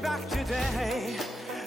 back today.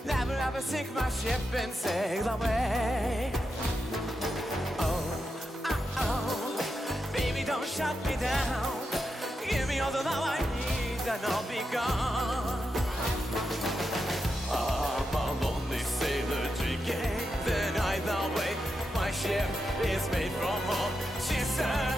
Never ever sink my ship and sail away. Oh, oh, baby, don't shut me down. Give me all the love I need, and I'll be gone. I'm a lonely sailor drinking the night away. My ship is made from all She said.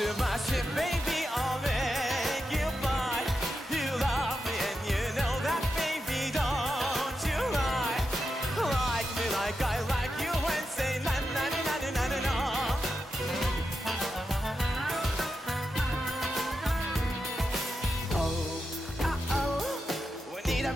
to my ship, baby, all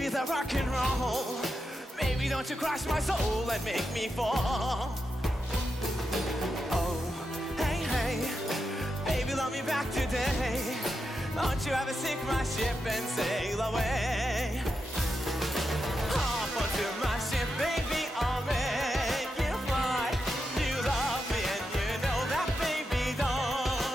be the rock and roll. Baby, don't you crush my soul and make me fall. Won't you ever my ship and sail away?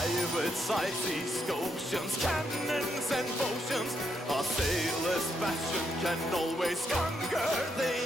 private sights, Scotians, cannons and potions. Our sailor's passion can always conquer the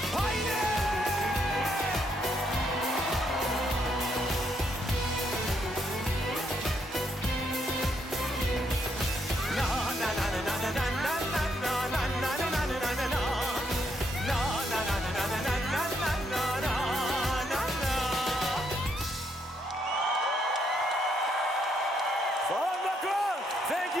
Thank you.